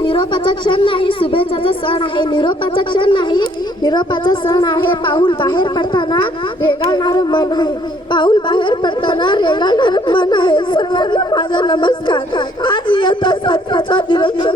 निरोपाचा क्षण नाही शुभेच्छाचा सण आहे. निरोपाचा क्षण नाही निरोपाचा सण आहे. पाऊल बाहेर पडताना रेगाळणार मन आहे. पाऊल बाहेर पडताना रेगाळणार मन आहे. सर्वांना माझा नमस्कार. आज येता सत्याचा दिवस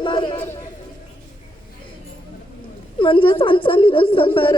म्हणजेच आमचा निरोप संभार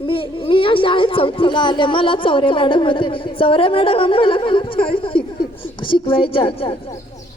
मी मी या शाळेत चौथीला आले. मला चौरे मॅडम होते. चौरे मॅडम आम्हाला खूप छान शिकते शिकवायच्या.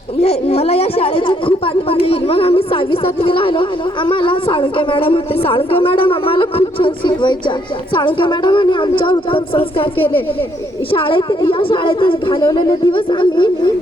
मला या शाळेची खूप आठवण येईल. मग आम्ही सहावी सातवीला आलो आम्हाला साळुंके मॅडम होते. साळुंके मॅडम आम्हाला खूप छान शिकवायच्या. साळुंके आणि आमच्यावर उत्तम संस्कार केले. शाळेत या शाळेतच घालवलेले दिवस आम्ही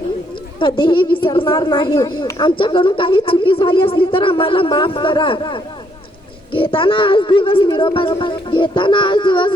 कधीही विसरणार नाही. आमच्याकडून काही चुकी झाली असली तर आम्हाला माफ करा. घेताना आज दिवस निरोप घेताना आज दिवस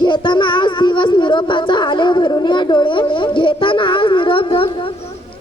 घेताना आज दिवस निरोपाचा आले भरून या डोळे. घेताना आज निरोप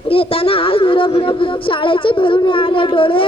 घेताना आज निरोप शाळेचे भरून आले डोळे.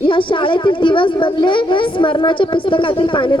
या शाळेतील दिवस बनले स्मरणाच्या पुस्तकातील पाने